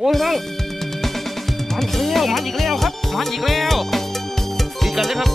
โอ้ยน้องมันอีกแล้วมันอีกแล้วครับ มันอีกแล้วติดกันเลยครับ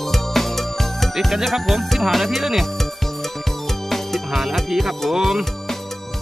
ติดกันเลยครับผมสิบหานาทีแล้วเนี่ยสิบหานาทีครับผม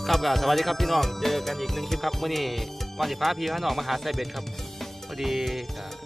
ครับก็สวัสดีครับพี่น้องเจอกันอีกหนึ่งคลิปครับเมื่อนี้วันที่ฟ้าพี่พี่น้องมาหาไซเบ็ดครับพอดี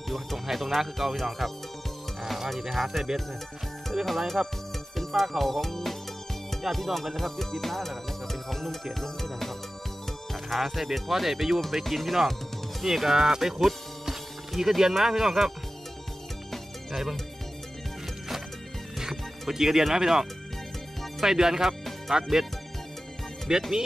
อยู่ตรงไฮตรงหน้าคือเก่าพี่น้องครับอ่าวันนี้ไปหาไซเบ็ดเลยไซเบ็ดของอะไรครับ เป็นป้าเขาของญาติพี่น้องกันนะครับที่ติดหน้าแล้วนะครับเป็นของนุ่มเกียรติลุงด้วยกันครับาใส่เบ็ดพ่อได้ไปยูไปกินพี่น้องนี่ก็ไปขุดขี่กระเดียนมาพี่น้องครับใช่บ้างขุดขี่กระเดียนมาพี่น้องใส่เดือนครับปักเบ็ดเบ็ดมี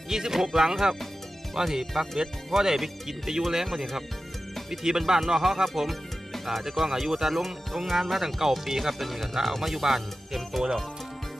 26 หลังครับ ว่าสิปักเบ็ดพ่อได้ไปกินไปยูแรงมาถึงครับ วิธีบ้านๆนอกเขาครับ ผมอ่าแต่ก่อนอายุตาลงโรงงานมาตั้งเก่าปีครับตอนนี้ก็ลาเอามาอยู่บ้านเต็มตัวแล้ว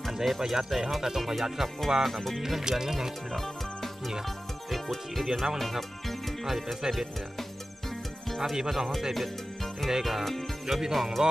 อันใดประหยัดใจเขาก็ต้องประหยัดครับเพราะว่ากับผมมีเงินเดือนเงินยังนี่หรอกนี่ครับ ไปขุดขี่กระเดียนมากกวันหนึ่งครับว่าจะไปใส่เบ็ดเนี่ยพาพี่พ่อน้องเขาใส่เบ็ดยังไงก็เดี๋ยวพี่น้องรอ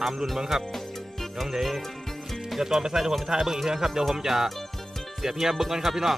ตามรุ่นเบิ้งครับยังไงเดี๋ยวตอนไปใส่เดี๋ยวผมไปถ่ายเบิ้งอีกทีนะครับเดี๋ยวผมจะเสียบเฮียเบิ้งกันครับพี่น้อง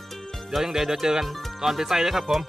เดี๋ยวยังไงเดี๋ยวเจอกันตอนไปใส่เลยครับผม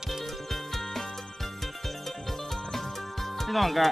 พี่น้องกะ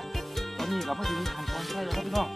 ตอนนี้กับพ่อถึงขั้นตอนใส่แล้วครับพี่น้อง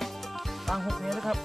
ตั้งหกเมตรแล้วครับ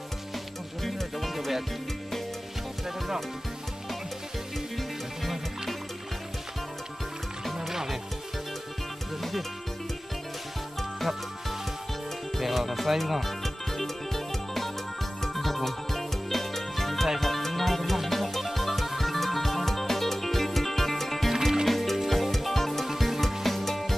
ต้องเดี๋ยวเดี๋ยวผมจะแหวกใส่ครับพี่น้อง กกับไส้พี่น้องนี่ครับผมใส่ครับ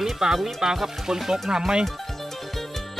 บ่รู้ว่ามีปลาบ่มีปลาครับคนตกน้ำไหม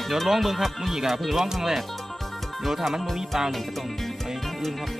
เดี๋ยวร้องเบิ่งครับมื้อนี้ก็เพิ่งร้องครั้งแรกเดี๋ยวถ้ามันบ่มีปลานี่ก็ต้องไปทางอื่นครับ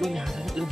อื่นหาทางอื่น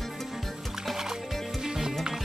ไปอย่างนั้นครับ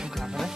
ต้องขาดไปเลย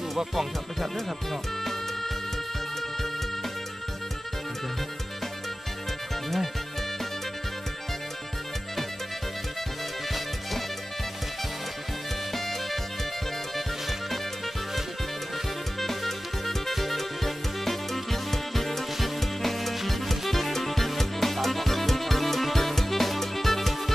ดูว่ากล่องชัดไปชัดเด้อครับพี่น้อง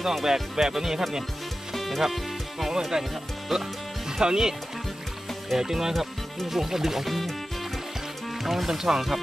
พี่น้องแบกแบกตัวนี้ครับเนี่ยนะครับมองลงใกล้ๆนี่ครับเออแถวนี้เออจังน้อยครับนี่พวกเขาดึงออกตรงนี้เอามันเป็นช่องครับ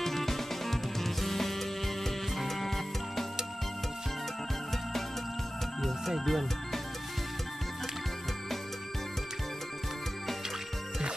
เดี๋ยวใส่เดือน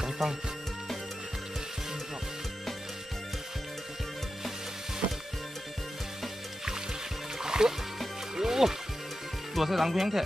สองฟัง ตัวใส่หลังเพียงแค่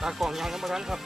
ตากล่องยางกันมาทันครับ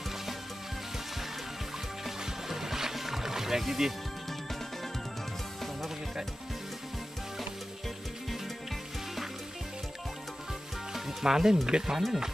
แรงดีๆ ๆหมานได้หนิเบ็ดหมานได้หนิห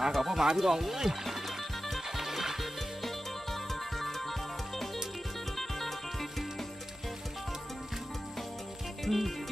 มา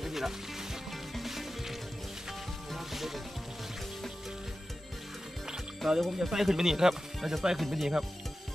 ใส่ดีกันดีละเดี๋ยวผมจะใส่ขึ้นไปนี่ครับ เราจะใส่ขึ้นไปนี่ครับ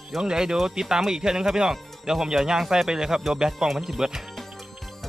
เดี๋ยวเดี๋ยวเดี๋ยวติดตามมาอีกเท่านึงครับพี่น้อง เดี๋ยวผมจะย่างใส่ไปเลยครับ เดี๋ยวแบตกล้องมันจะเบิด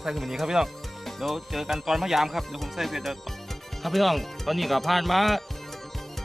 ใส่ขึ้นไปนี่ครับพี่น้อง เดี๋ยวเจอกันตอนพยายามครับ เดี๋ยวผมใส่เสร็จครับพี่น้อง ตอนนี้ก็ผ่านมา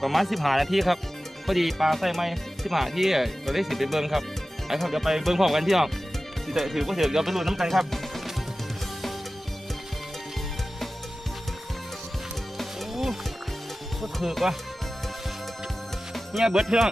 ประมาณ15นาทีครับ พอดีปลาใส่ไม้15นาทีก็เลยสิไปเบิ้งครับไปครับเดี๋ยวไปเบิ้งพร้อมกันพี่น้องถือว่าถือเดี๋ยวไปลุ้นน้ำกันครับ ก็ถือว่ะเนี่ยเบิดเพื่อน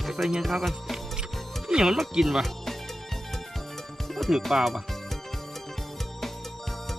ไปใส่เฮียข้าวกันนี่อย่างมันมากินวะก็ถือเปล่าปะ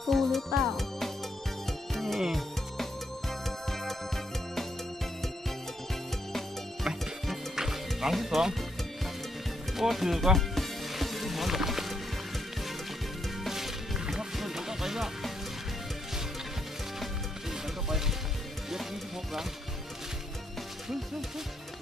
ปูหรือเปล่านี่ไปหลังที่สองโอ้ถือกว่า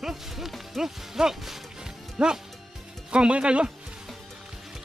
นั่งนั่งกล้องมือใกล้อยู่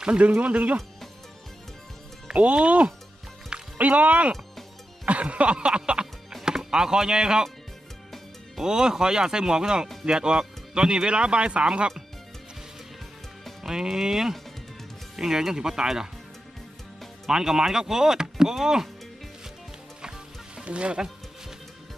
มันดึงอยู่มันดึงอยู่โอ้ไอ้น้องอาคอใหญ่ครับ โอ้ยขออนุญาตใส่หมวกพี่น้องแดดออกตอนนี้เวลาบ่ายสามครับเอ้ยยังไงยังถือว่าตายล่ะมันกับมันครับโคตรโอ้ยังไงกัน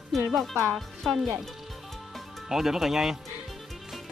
เหมือนบอกปลาช่อนใหญ่ อ๋อเดี๋ยวมันก็ใหญ่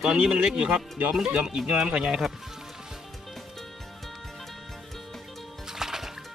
ตอนนี้มันเล็กอยู่ครับ เดี๋ยวมันเดี๋ยวอีกหน่อยมันก็ใหญ่ครับ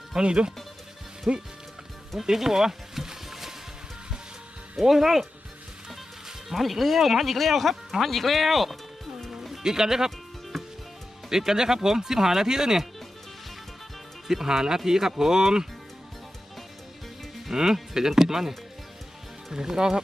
เอานี่ดูเฮ้ยมันติดอยู่เหรอวะโอ้ยน้องมันอีกแล้วมันอีกแล้วครับมันอีกแล้วติดกันเลยครับติดกันเลยครับ ผมสิบหานาทีแล้วเนี่ยสิบหานาทีครับ ผมอืมเสร็จจนติดมันเนี่ยเดี๋ยวเราครับ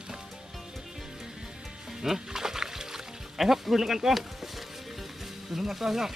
ไปครับรุ่นกันก่อนรุ่นกันก่อนพี่น้อง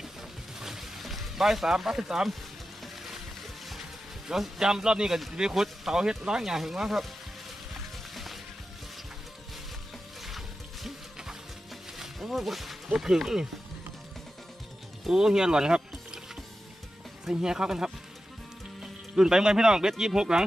บายสามบ่ายสามเดี๋ยวยำรอบนี้ก็จะไปขุดเสาเฮ็ดล้างหญ้าเห็นไหมครับโอ้ยบ่บ่ถึงโอ้เฮียหล่อนครับใส่เฮียเข้ากันครับรุ่นไปเหมือนพี่น้องเบ็ดยี่สิบหกหลัง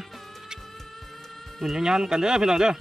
รุ่นยานกันเด้อพี่น้องเด้อ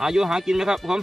หาอยู่หากินไหมครับผม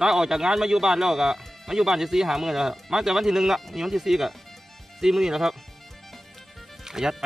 ลาออกจากงานมาอยู่บ้านแล้วก็มาอยู่บ้านที่สี่หามื่อแล้วครับมาแต่วันที่หนึ่งละนี่วันที่สี่ก็สี่มื้อนี่แหล้วครับประหยัดไป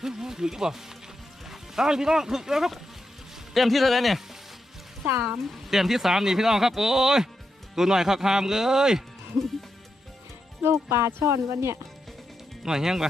ถือถือกี่บ่อ้าวพี่น้องถือแล้วครับเต็มที่เท่าไหร่เนี่ยสามเตรียมที่สามนี่พี่น้องครับโอ้ยตัวหน่อยครับคามเลยลูกปลาช่อนวะเนี่ยหน่อยแห้งไป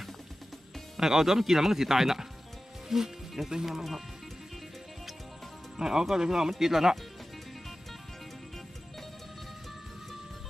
หน่อยเอาตัวมันกินแล้วมันก็สิตายน่ะ เดี๋ยวตัวแห้งมั้งครับหน่เอาก็เลยพี่น้องมันติดแล้วเนาะ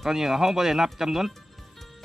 ตอนนี้เราไม่ได้นับจำนวน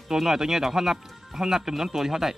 ตัวหน่อยตัวใหญ่ดอกเขานับเขานับจำนวนตัวที่เขาได้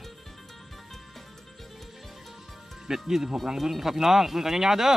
เบ็ดยี่สิบหกลังรุ่นครับพี่น้องรุ่นกันยาวๆเด้อ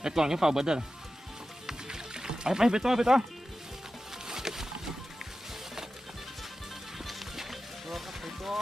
แต่กล่องยังเฝ้าเบิดเด้อไปไปไปต่อไปต่อตัวครับไปตัว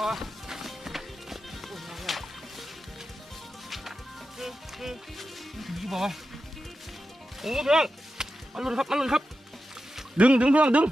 ดีบอกว่าโอ้เพื่อนมันหลุนครับมันหลุนครับ ดึงดึงเพื่อนดึง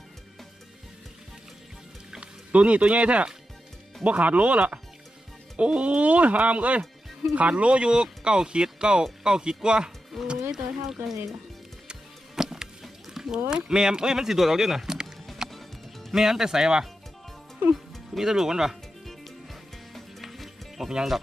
ตัวนี้ตัวใหญ่แท้บ่ขาดโลละโอ้ยหามเอ้ยขาดโลอยู่เก้าขีดเก้าเก้าขีดกว่าโอ้ยตัวเท่ากันเลยล่ะโอ้ยแม่มเอ้ยมันสิโดดออกเรื่องน่ะแม่มันไปใส่วะมีแต่ลูกมันวะบ่เป็นหยังดอก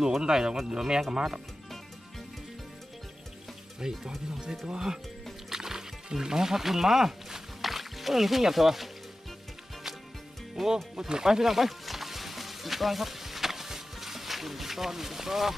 ลูกมันได้แล้วมันเดี๋ยวแม่กับมาดอก เฮ้ยตัวพี่น้องใส่ตัวอุ่นมาครับอุ่นมาเออนี่พี่เหยียบเถอะโอ้มาถือไปพี่น้องไปอีกตอนครับอีกตอนอีกตอน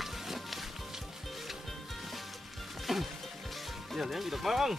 เดี๋ยวเลี้ยงอีกดอกมั้ง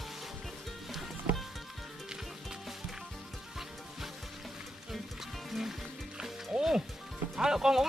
โอ้หาแล้วกององ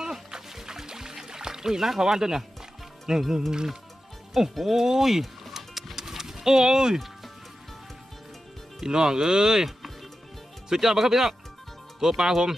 นี่น้าขาวานตัวเนี่ยนี่นี่นี่โอ้โหย โอ้ยพี่น้องเอ้ยสุดยอดปะครับพี่น้องตัวปลาผม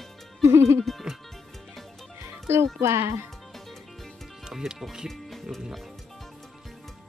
ลูกปลาเอาเห็ดปกคลิปดูนี่ละ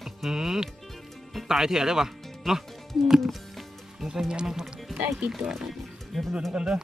อื้อหือมันตายแท้เลยวะอืมมันก็เงี้ยมั้งครับ ได้กี่ตัวแล้วเนี่ยเดี๋ยวไปดูกันเด้อ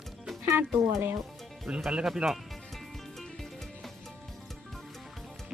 ห้าตัวแล้วลุ้นกันเลยครับพี่น้อง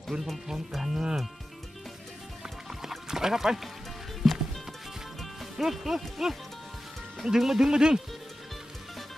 ลุ้นพร้อมๆกันนะไปครับไปอื้ออื้ออื้อ มาดึงมาดึงมาดึง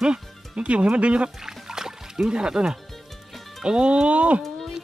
เนาะเมื่อกี้ผมเห็นมันดึงอยู่ครับดึงแท้ตัวเนี่ยโอ้โอ้ย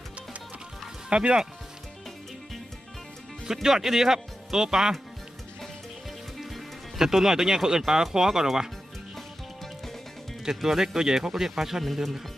ครับพี่น้องสุดยอดจริงครับ ตัวปลาแต่ตัวน้อยตัวใหญ่เขาเอื่นปลาคอก่อนหรอวะแต่ตัวเล็กตัวใหญ่เขาก็เรียกปลาช่อนเหมือนเดิมนะครับ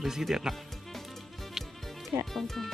ไปซีเรียสนะแกะออกก่อน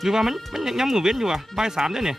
หรือว่ามันมันยังย้ำหมูเว้นอยู่อะบ่ายสามเด้อเนี่ย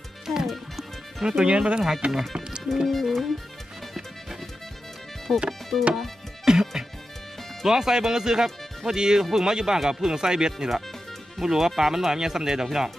ใช่แล้วตัวใหญ่มันทันหากินว่ะอืมหกตัวลองใส่เบังกระซื้อครับ พอดีเพิ่งมาอยู่บ้านกับเพิ่งใส่เบ็ดนี่แหละไม่รู้ว่าปลามันหน่อยมันยังสำเร็จดอกพี่น้อง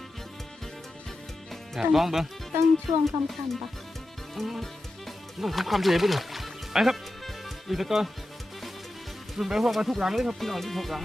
อยากลองเบิ้งตั้งช่วงค่ำๆปะอืมต้องทำความเฉยบุญเลยไปครับดูไปต่อดูไปพวกกันทุกหลังเลยครับพี่น้องทุกหลัง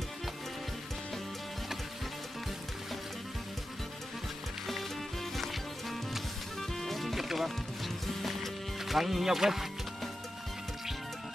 หลังเงียบเลย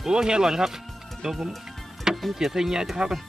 โอ้เฮียหล่อนครับเดี๋ยวผมผมเจียดใส่เงียจะเข้ากัน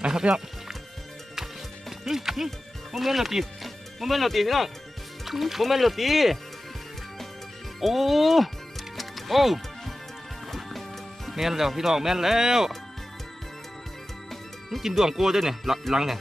ไปครับพี่น้องโมเมนต์เราตีโมเมนต์เราตีพี่น้องโมเมนต์เราตีโอ้โอ้แม่นแล้วพี่น้องแม่นแล้วนี่กินดวงโก้ด้วยเนี่ยหลังหลังเนี่ย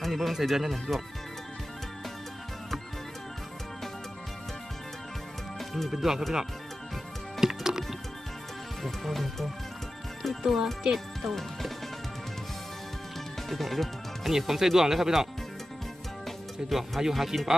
อันนี้เพิ่งใส่เดือนนั่นเนี่ยดวงนี่เป็นดวงครับพี่น้องดวงโก้ดวงโก้กี่ตัวเจ็ดตัวใส่ดวงด้วยอันนี้ผมใส่ดวงนะครับพี่น้องใส่ดวงหาอยู่หากินไป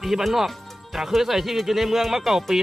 ปีบ้านนอกจากเคยใส่ที่อยู่ในเมืองมาเก่าปี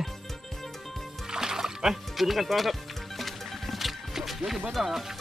ไปขึ้นกันต่อครับเดี๋ยวถึงบ้านแล้ว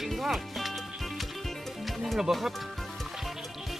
กินข้างนี่ระเบิดครับ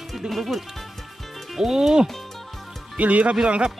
ที่ดึงไปพุ่นโอ้อีหลีครับพี่น้องครับ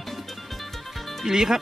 อีหลีครับ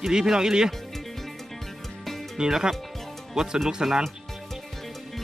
อีหลีพี่น้องอีหลีนี่แหละครับวัดสนุกสนาน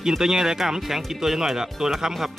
กินตัวใหญ่เลยกล้ามแข็งกินตัวหน่อยละตัวละคำครับ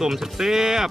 ต้มแซ่บ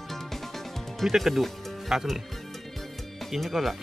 มีแต่กระดูกขาทั้นี้กินแค่ก็ละ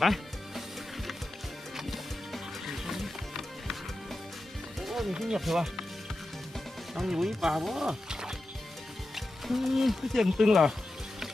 ไปโอ้ยที่เงียบเถอะวะต้องอยู่ที่ป่าบ่อืมพี่เสียงตึงเหรอ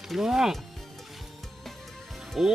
พี่น้องโอ้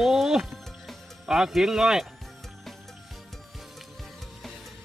ปลาเข็งน้อย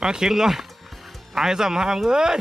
ปลาเข็งน้อยตายสัมหามเอ้ย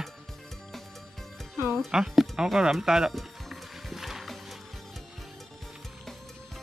เอาเอาก็หลำตายแล้ว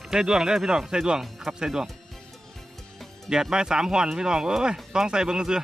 ใส่ดวงได้อพี่น้องใส่ดวงครับใส่ดวง แดดใบสามหอนพี่น้องเอ้ยต้องใส่เบิ้งเสือ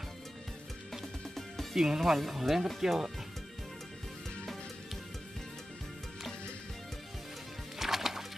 จริงหอนเล่นกับเกี่ยว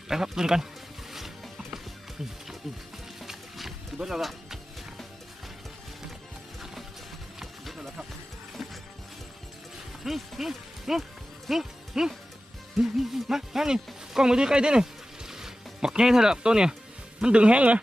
ไปครับลุนกันเบิ้ลแล้วล่ะเบิ้ลแล้วครัมามานี่กล้องมาดูใกล้ดิหน่อยบักใหญ่เท่าไหร่ตัวเนี่ยมันดึงแห้งเลย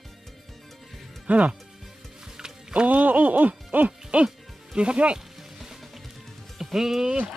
เฮ้ยเหรอโอ้โอ้โอ้โอ้โอ้นี่ครับพี่น้องโอ้โห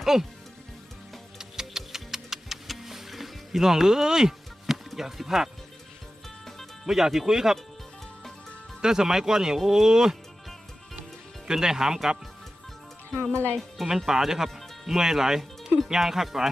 โอ้พี่น้องเอ้ยอยากสิพากไม่อยากสิคุยครับ แต่สมัยก่อนนี่โอ้ยจนได้หามกลับ หามอะไรพวกมันป่าเด้อครับ เมื่อยหลายย่างคักหลาย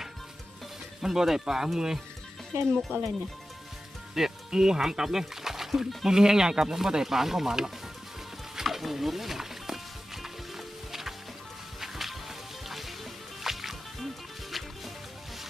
มันบ่ได้ป่าเมื่อยเล่นมุกอะไรเนี่ยเด็กงูหามกลับเลย มันมีแห้งย่างกลับนะบ่ได้ป่าก็หมันหรอกโอ้ยลุ้นเลยนะ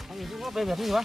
อันนี้คือว่าไปแบบนี้วะ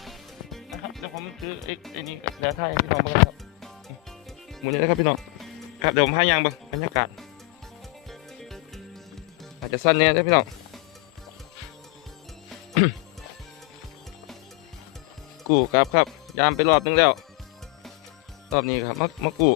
นะครับเดี๋ยวผมซื้อไอ้ไอ้นี่กับแล้วถ่ายให้พี่น้องบ้างครับหมุนนี้นะครับพี่น้องครับเดี๋ยวผมพายางเบ้างบรรยากาศอาจจะสั้นเนี่ยนะพี่น้องกูครับครับ ยามไปรอบนึงแล้ว รอบนี้ครับมามากู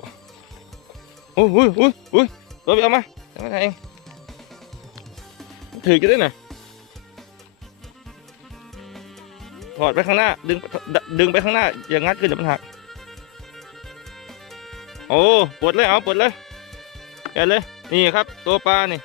โอ้ยโอ้ยโอ้ยโอ้ยตัวไปเอามาเอามาถ่ายเองถือกันด้วยนะถอดไปข้างหน้า ดึงดึงไปข้างหน้า อย่างงัดขึ้นเดี๋ยวมันหัก โอ้ปลดเลยเอาปลดเลยแกเลย นี่ครับ ตัวปลานี่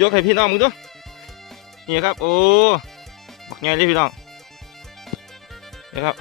ยกให้พี่น้องมึงดูนี่ครับ โอ้บักใหญ่เลยพี่น้องนี่ครับ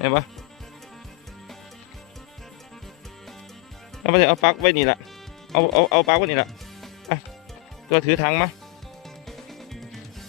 เห็นปะเอาไปเลยเอาปลักไว้นี่แหละเอาเอาเอาปลักไว้นี่แหละตัวถือถังมา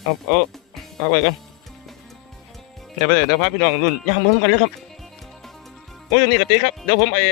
เอาเอาปลักไว้กันเดี๋ยวไปเลยเดี๋ยวพาพี่น้องรุ่นย่างเมืองกันเลยครับโอ้ยนี้กะติครับเดี๋ยวผมไอ้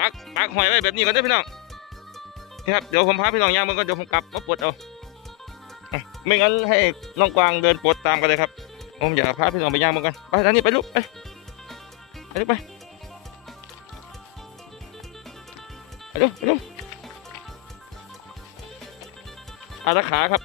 ปักปักหอยไว้แบบนี้ก่อนเด้อพี่น้องนี่ครับเดี๋ยวผมพาพี่น้องย่างมันก็เดี๋ยวผมกลับมาปลดเอาอะไม่งั้นให้น้องกวางเดินปลดตามกันเลยครับผมอยากพาพี่น้องไปย่างมันกันไปทางนี้ไปลูกไป ไปไปไปลูกไปลูอารักขาครับ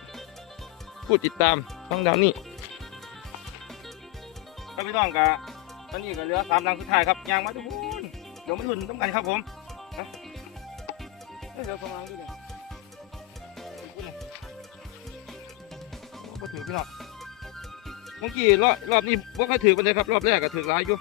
ผู้ติดตามต้องดาวนี่ครับพี่น้องกะตอนนี้ก็เหลือสามลังสุดท้ายครับยางมาทุกคนเดี๋ยวมาลุ้นต้องกันครับผมเดี๋ยวประมาณนี้เลยก็ถือพี่น้องเมื่อกี้รอบรอบนี้บ่ค่อยถือกันเลยครับ รอบแรกก็ถือหลายอยู่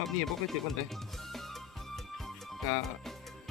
รอบนี้บ่ค่อยถือกันเลยก็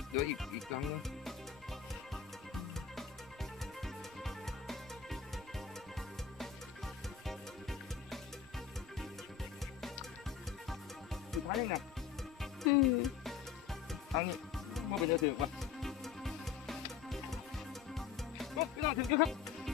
เดี๋ยวอีกอีกครั้งหนึงสุดท้ายยังไงอืมทางนี้ว่าเป็นเนื้อถือป่ะโอ้พี่น้องถึงแล้วครับ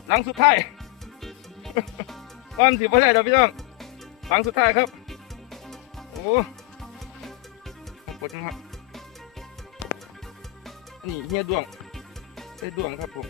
หลังสุดท้ายก้อนสิบไม่ได้เดี๋ยวพี่น้องหลังสุดท้ายครับ โอ้ ปวดนะครับ นี่เฮียดวงได้ดวงครับผม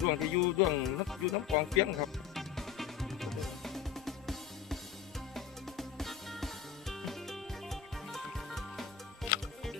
ดวงที่อยู่ดวงน้ำอยู่น้ำกองเปี้ยงครับ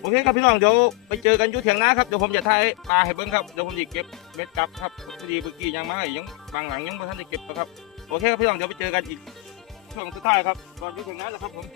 โอเคครับพี่น้องเดี๋ยวไปเจอกันยุ่เถียงนาครับเดี๋ยวผมจะถ่ายปลาให้เบิ้งครับเดี๋ยวผมจะเก็บเบ็ดกลับครับพอดีเมื่อกี้ยังมาให้ยังบางหลังยังไม่ทันได้เก็บนะครับโอเคครับพี่น้องเดี๋ยวไปเจอกันอีกช่วงสุดท้ายครับก่อนยุ่เถียงนาแล้วครับผม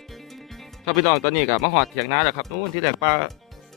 ครับพี่น้องตอนนี้กับมาหอดเถียงนาแล้วครับนู้นที่แรกปลา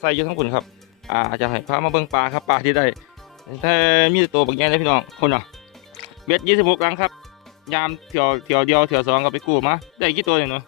ใส่ยู่ทั้งปุ่นครับอ่าจะให้พามาเบิ้งปลาครับปลาที่ได้แต่มีต่ตัวบางแง่เลยพี่น้องคนอะเบ็ดยี่สิบหกลังครับ ยามเที่ยวเที่ยวเดียวเที่ยวสองก็ไปกู้มาได้กี่ตัวเนี่ยเนาะ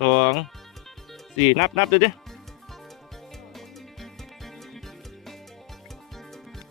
สองสี่นับนับดูดิ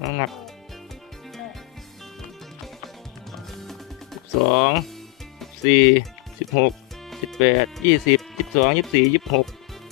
น้ำหนักสิบสองสี่สิบหก สิบแปดยี่สิบยี่สิบสองยี่สิบสี่ยี่สิบหก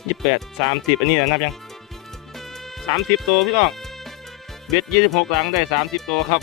ยี่สิบแปดสามสิบอันนี้นะนับยังสามสิบตัวพี่น้องเบ็ดยี่สิบหกหลังได้สามสิบตัวครับ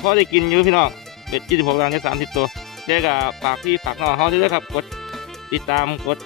พอได้กินอยู่พี่น้องเบ็ดยี่สิบหกหลังได้สามสิบตัวเด็กกับฝากพี่ฝากน้องเขาด้วยครับ กดติดตามกด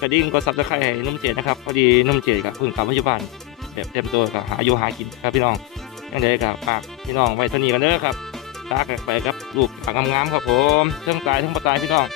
กระดิ่งกดซับสไครต์ให้นุ่มเจดนะครับพอดีนุ่มเจดกับเพึ่งกลับมาอยู่บ้านแบบเต็มตัวกับหาอยู่หากินครับพี่น้องยังไงกับฝากพี่น้องไว้เท่านี้กันเด้อครับ ตากไปกับลูกฝางงามๆครับผมเทั้งตายเทั้งประตายพี่น้อง